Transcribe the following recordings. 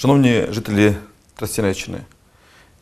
Шановні жителі Тростянеччини,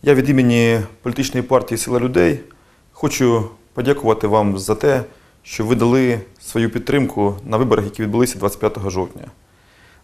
я від імені політичної партії Сила людей хочу подякувати вам за те, що ви дали свою підтримку на виборах, які відбулися 25 жовтня.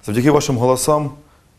Завдяки вашим голосам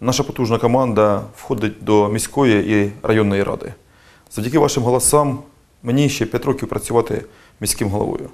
наша потужна команда входить до міської і районної ради. Завдяки вашим голосам мені ще 5 років працювати міським головою.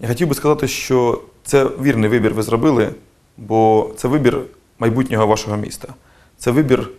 Я хотів би сказати, що це вірний вибір ви зробили, бо це вибір майбутнього вашого міста. Це вибір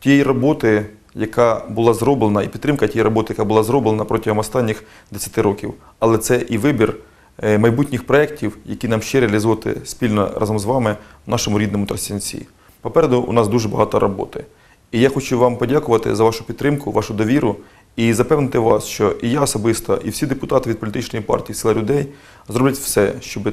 тієї роботи, яка була зроблена, і підтримка тієї роботи, яка була зроблена протягом останніх 10 років. Але це і вибір е, майбутніх проєктів, які нам ще реалізувати спільно разом з вами в нашому рідному Тростянці. Попереду у нас дуже багато роботи. І я хочу вам подякувати за вашу підтримку, вашу довіру і запевнити вас, що і я особисто, і всі депутати від політичної партії Сила людей зроблять все, щоб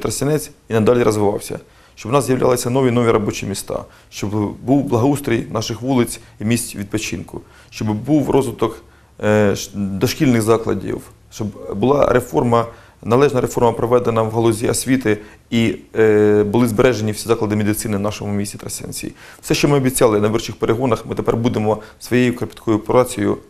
Тростянець і надалі розвивався, щоб у нас з'являлися нові нові робочі міста, щоб був благоустрій наших вулиць і місць відпочинку, щоб був розвиток е, дошкільних закладів, щоб була реформа, належна реформа проведена в галузі освіти і е, були збережені всі заклади медицини в нашому місті Тростянці. Все, що ми обіцяли на виборчих перегонах, ми тепер будемо своєю кропіткою працею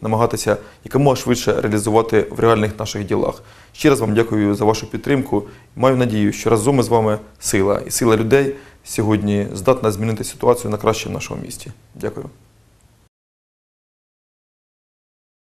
намагатися якомога швидше реалізувати в реальних наших ділах. Ще раз вам дякую за вашу підтримку. Маю надію, що разом ми з вами сила і сила людей сьогодні здатна змінити ситуацію на краще в нашому місті. Дякую.